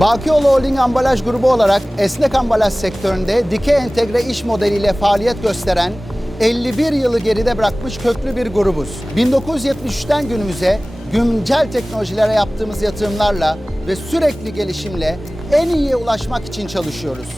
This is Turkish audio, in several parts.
Bakioğlu Holding Ambalaj Grubu olarak esnek ambalaj sektöründe dikey entegre iş modeliyle faaliyet gösteren 51 yılı geride bırakmış köklü bir grubuz. 1973'ten günümüze güncel teknolojilere yaptığımız yatırımlarla ve sürekli gelişimle en iyiye ulaşmak için çalışıyoruz.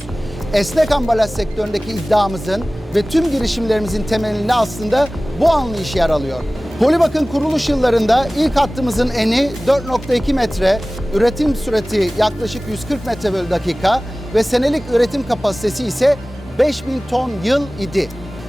Esnek ambalaj sektöründeki iddiamızın ve tüm girişimlerimizin temelinde aslında bu anlayış yer alıyor. Polibak'ın kuruluş yıllarında ilk hattımızın eni 4.2 metre, üretim süreti yaklaşık 140 metre bölü dakika ve senelik üretim kapasitesi ise 5000 ton yıl idi.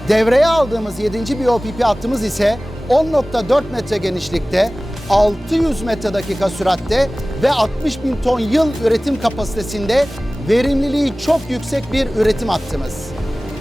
Devreye aldığımız 7. BOPP hattımız ise 10.4 metre genişlikte, 600 metre dakika süratte ve 60 bin ton yıl üretim kapasitesinde verimliliği çok yüksek bir üretim hattımız.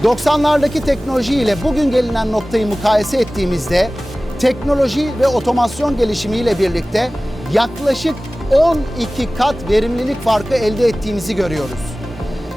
90'lardaki teknoloji ile bugün gelinen noktayı mukayese ettiğimizde teknoloji ve otomasyon gelişimiyle birlikte yaklaşık 12 kat verimlilik farkı elde ettiğimizi görüyoruz.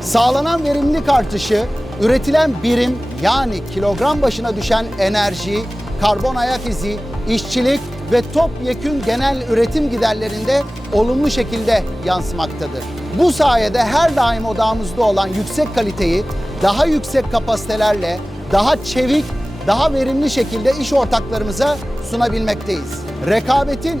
Sağlanan verimlilik artışı üretilen birim yani kilogram başına düşen enerji, karbon ayak izi, işçilik ve topyekün genel üretim giderlerinde olumlu şekilde yansımaktadır. Bu sayede her daim odağımızda olan yüksek kaliteyi daha yüksek kapasitelerle, daha çevik, daha verimli şekilde iş ortaklarımıza sunabilmekteyiz. Rekabetin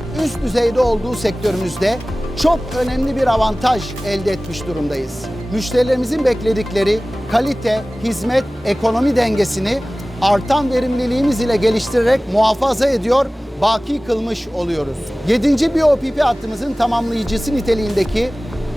üst düzeyde olduğu sektörümüzde çok önemli bir avantaj elde etmiş durumdayız. Müşterilerimizin bekledikleri kalite, hizmet, ekonomi dengesini artan verimliliğimiz ile geliştirerek muhafaza ediyor, baki kılmış oluyoruz. 7. BOPP hattımızın tamamlayıcısı niteliğindeki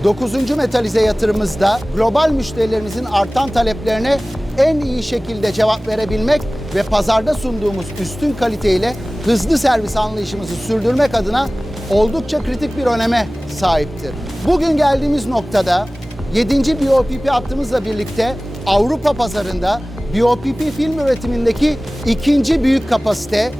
9. metalize yatırımımızda global müşterilerimizin artan taleplerine en iyi şekilde cevap verebilmek ve pazarda sunduğumuz üstün kaliteyle hızlı servis anlayışımızı sürdürmek adına oldukça kritik bir öneme sahiptir. Bugün geldiğimiz noktada 7. BOPP hattımızla birlikte Avrupa pazarında BOPP film üretimindeki ikinci büyük kapasite,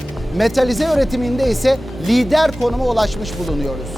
metalize üretiminde ise lider konuma ulaşmış bulunuyoruz.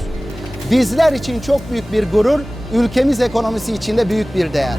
Bizler için çok büyük bir gurur, ülkemiz ekonomisi için de büyük bir değer.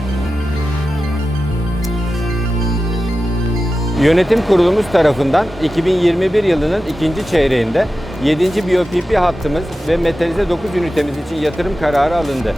Yönetim kurulumuz tarafından 2021 yılının ikinci çeyreğinde 7. BOPP hattımız ve metalize 9 ünitemiz için yatırım kararı alındı.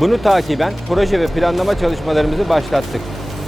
Bunu takiben proje ve planlama çalışmalarımızı başlattık.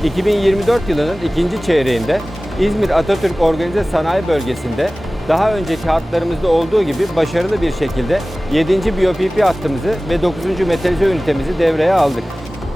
2024 yılının ikinci çeyreğinde İzmir Atatürk Organize Sanayi Bölgesi'nde daha önceki hatlarımızda olduğu gibi başarılı bir şekilde 7. BOPP hattımızı ve 9. metalize ünitemizi devreye aldık.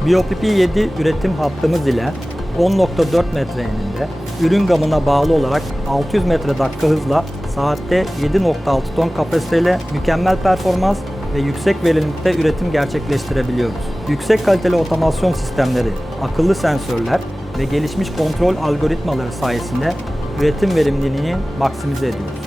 BOPP 7 üretim hattımız ile 10.4 metre eninde ürün gamına bağlı olarak 600 metre dakika hızla saatte 7.6 ton kapasiteyle mükemmel performans ve yüksek verimlilikte üretim gerçekleştirebiliyoruz. Yüksek kaliteli otomasyon sistemleri, akıllı sensörler ve gelişmiş kontrol algoritmaları sayesinde üretim verimliliğini maksimize ediyoruz.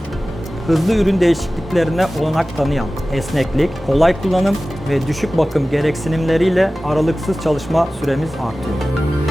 Hızlı ürün değişikliklerine olanak tanıyan esneklik, kolay kullanım ve düşük bakım gereksinimleriyle aralıksız çalışma süremiz artıyor.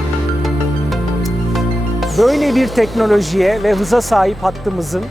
Böyle bir teknolojiye ve hıza sahip hattımızın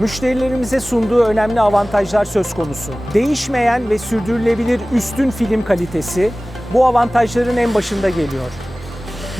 müşterilerimize sunduğu önemli avantajlar söz konusu. Değişmeyen ve sürdürülebilir üstün film kalitesi bu avantajların en başında geliyor.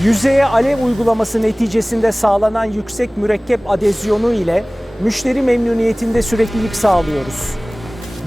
Yüzeye alev uygulaması neticesinde sağlanan yüksek mürekkep adezyonu ile müşteri memnuniyetinde süreklilik sağlıyoruz.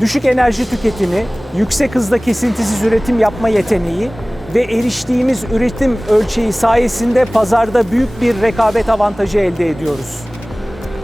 Düşük enerji tüketimi, yüksek hızda kesintisiz üretim yapma yeteneği ve eriştiğimiz üretim ölçeği sayesinde pazarda büyük bir rekabet avantajı elde ediyoruz.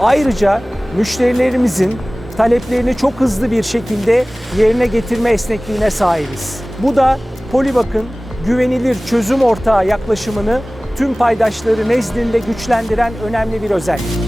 Ayrıca müşterilerimizin taleplerini çok hızlı bir şekilde yerine getirme esnekliğine sahibiz. Bu da Polibak'ın güvenilir çözüm ortağı yaklaşımını tüm paydaşları nezdinde güçlendiren önemli bir özellik.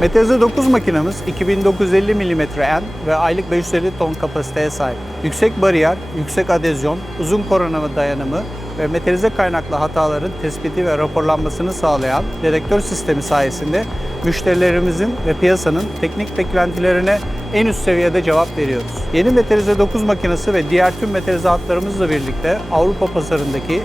Meteze 9 makinamız 2950 mm en ve aylık 550 ton kapasiteye sahip. Yüksek bariyer, yüksek adezyon, uzun korunma dayanımı ve metalize kaynaklı hataların tespiti ve raporlanmasını sağlayan dedektör sistemi sayesinde müşterilerimizin ve piyasanın teknik beklentilerine en üst seviyede cevap veriyoruz. Yeni Metalize 9 makinesi ve diğer tüm metalize hatlarımızla birlikte Avrupa pazarındaki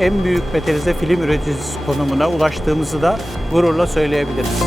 en büyük metalize film üreticisi konumuna ulaştığımızı da gururla söyleyebiliriz.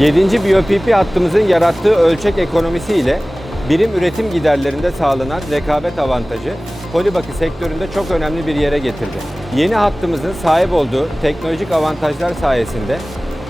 7. BOPP hattımızın yarattığı ölçek ekonomisi ile birim üretim giderlerinde sağlanan rekabet avantajı Polibak'ı sektöründe çok önemli bir yere getirdi. Yeni hattımızın sahip olduğu teknolojik avantajlar sayesinde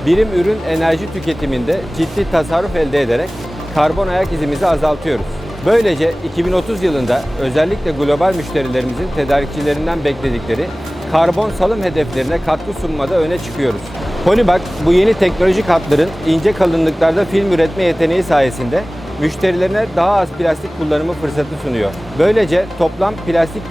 birim ürün enerji tüketiminde ciddi tasarruf elde ederek karbon ayak izimizi azaltıyoruz. Böylece 2030 yılında özellikle global müşterilerimizin tedarikçilerinden bekledikleri karbon salım hedeflerine katkı sunmada öne çıkıyoruz. Polybag bu yeni teknolojik hatların ince kalınlıklarda film üretme yeteneği sayesinde müşterilerine daha az plastik kullanımı fırsatı sunuyor. Böylece toplam plastik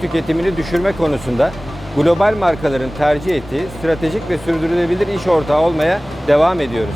tüketimini düşürme konusunda global markaların tercih ettiği stratejik ve sürdürülebilir iş ortağı olmaya devam ediyoruz.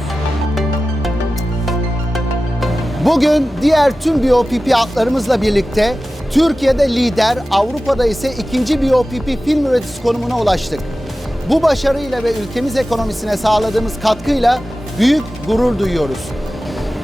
Bugün diğer tüm BOPP hatlarımızla birlikte Türkiye'de lider, Avrupa'da ise ikinci BOPP film üreticisi konumuna ulaştık. Bu başarıyla ve ülkemiz ekonomisine sağladığımız katkıyla büyük gurur duyuyoruz.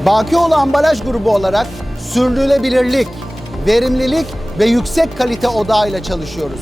Bakioğlu Ambalaj Grubu olarak sürdürülebilirlik, verimlilik ve yüksek kalite odağıyla çalışıyoruz.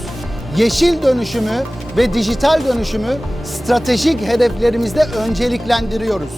Yeşil dönüşümü ve dijital dönüşümü stratejik hedeflerimizde önceliklendiriyoruz.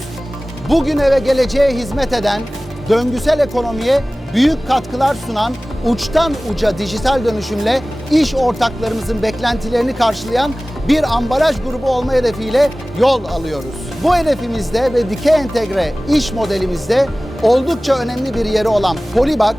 Bugüne ve geleceğe hizmet eden, döngüsel ekonomiye büyük katkılar sunan uçtan uca dijital dönüşümle iş ortaklarımızın beklentilerini karşılayan bir ambalaj grubu olma hedefiyle yol alıyoruz. Bu hedefimizde ve dikey entegre iş modelimizde oldukça önemli bir yeri olan Polybag,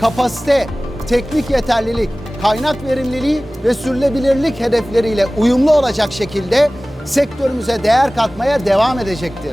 kapasite, teknik yeterlilik, kaynak verimliliği ve sürdürülebilirlik hedefleriyle uyumlu olacak şekilde sektörümüze değer katmaya devam edecektir.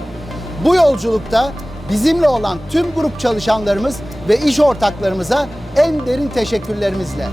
Bu yolculukta bizimle olan tüm grup çalışanlarımız ve iş ortaklarımıza en derin teşekkürlerimizle